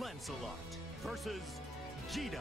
Lancelot versus Jita.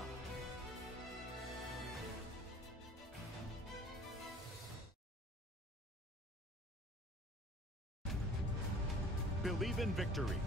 Believe in victory.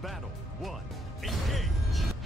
Battle one. Engage.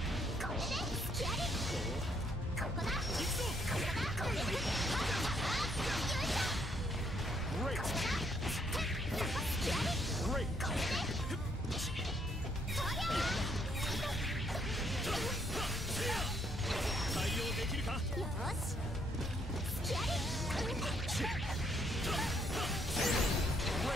これで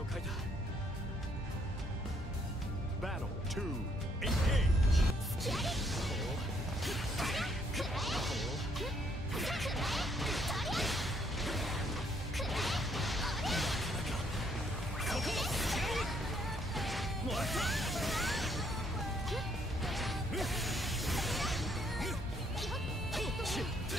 をかいた Battle 2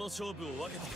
の勝負を分けて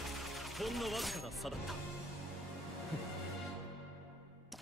ほんのわずかな差だっ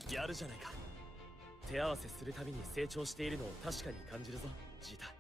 た やるじゃないか手合わせするたびに成長しているのを確かに感じるぞジータ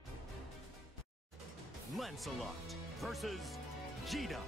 Lancelot vs Jita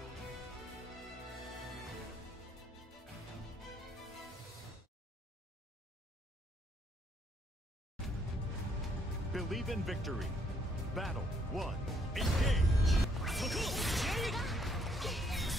Believe in victory. Battle 1. Engage!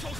甘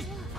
い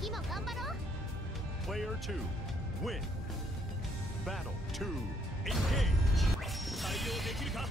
次も頑張ろう。Player 2 win. Battle 2 Engage. 対応できるか？よ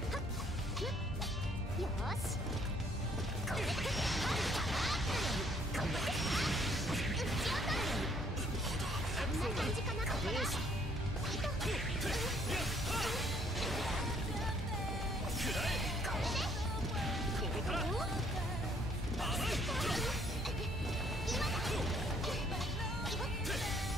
し。これでこんな感じかなここ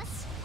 us?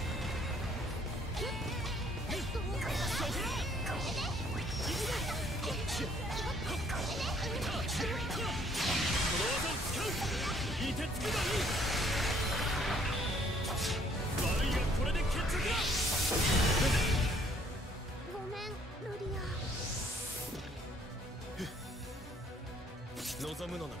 望むのなら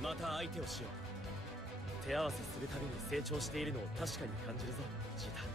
また相手をしよう手合わせするたびに成長しているのを確かに感じるぞジータ